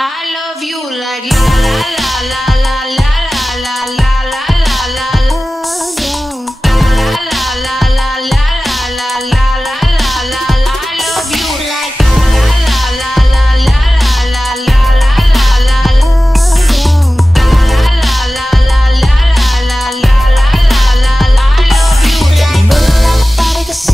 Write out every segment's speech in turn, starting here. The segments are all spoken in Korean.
I love you like la la la la la la la la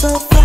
so far